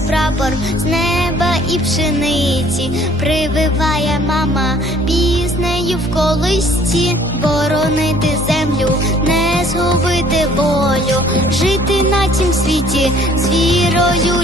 прапор з неба і пшениці, прививає мама піснею в колисці, боронити землю, не згубити волю, жити на цім світі з вірою,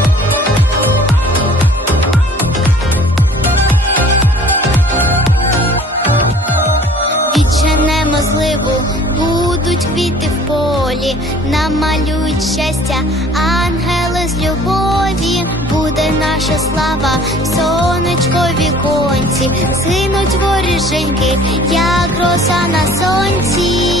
будуть квіти в полі, намалюють щастя, ангели з любові, буде наша слава, сонечко віконці, згинуть воріженьки, як роса на сонці.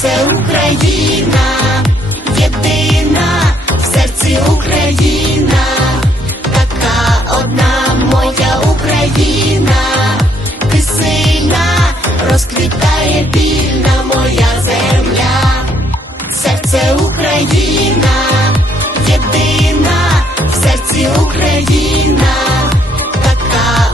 це Україна, єдина.